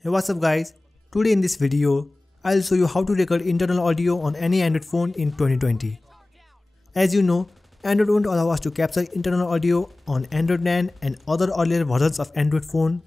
Hey what's up guys, today in this video, I'll show you how to record internal audio on any Android phone in 2020. As you know, Android won't allow us to capture internal audio on Android 9 and other earlier versions of Android phone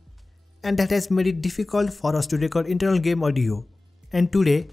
and that has made it difficult for us to record internal game audio. And today,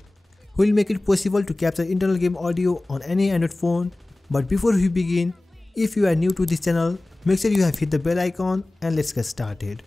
we'll make it possible to capture internal game audio on any Android phone but before we begin, if you are new to this channel, make sure you have hit the bell icon and let's get started.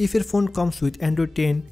If your phone comes with Android 10,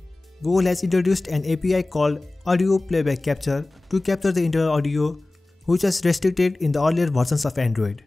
Google has introduced an API called Audio Playback Capture to capture the internal audio which was restricted in the earlier versions of Android.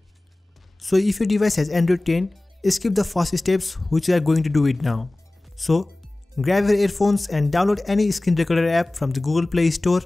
So if your device has Android 10, skip the first steps which we are going to do it now. So grab your earphones and download any screen recorder app from the Google Play Store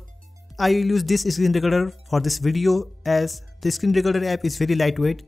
I will use this screen recorder for this video as the screen recorder app is very lightweight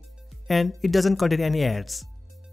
and it doesn't contain any ads.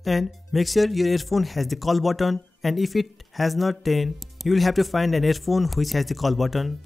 And make sure your earphone has the call button and if it has not then you will have to find an earphone which has the call button.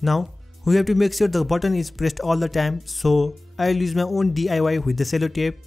Now we have to make sure the button is pressed all the time so I will use my own DIY with the cello tape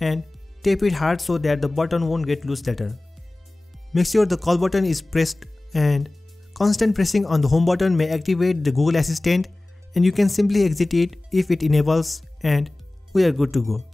and tape it hard so that the button won't get loose later. Make sure the call button is pressed and Constant pressing on the home button may activate the Google Assistant and you can simply exit it if it enables and we are good to go.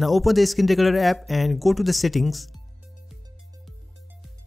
Now open the screen recorder app and go to the settings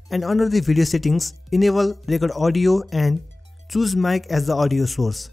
and under the video settings enable record audio and choose mic as the audio source.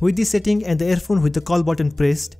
With this setting and the earphone with the call button pressed,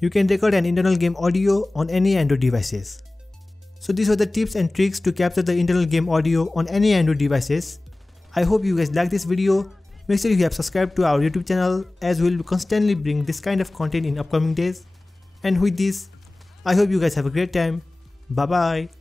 you can record an internal game audio on any Android devices. So these were the tips and tricks to capture the internal game audio on any Android devices. I hope you guys like this video. Make sure you have subscribed to our YouTube channel as we'll constantly bring this kind of content in upcoming days. And with this, I hope you guys have a great time. Bye bye.